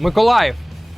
Миколаїв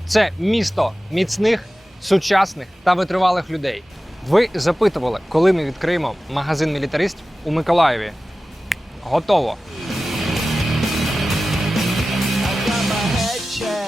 це місто міцних, сучасних та витривалих людей. Ви запитували, коли ми відкриємо магазин Мілітарист у Миколаєві. Готово.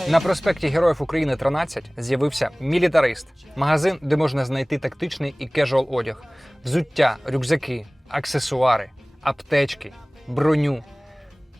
На проспекті Героїв України 13 з'явився Мілітарист, магазин, де можна знайти тактичний і кежуал одяг, взуття, рюкзаки, аксесуари, аптечки, броню.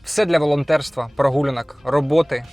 Все для волонтерства, прогулянок, роботи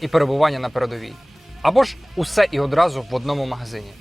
і перебування на передовій. Або ж усе і одразу в одному магазині.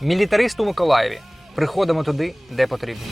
Мілітарист у Миколаєві. Приходимо туди, де потрібно.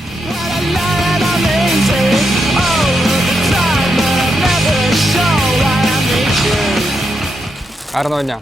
Гарного дня!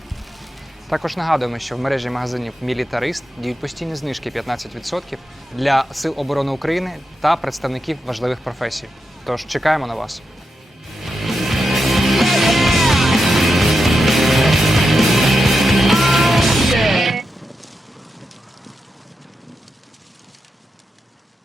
Також нагадуємо, що в мережі магазинів Мілітарист діють постійні знижки 15% для Сил оборони України та представників важливих професій. Тож чекаємо на вас.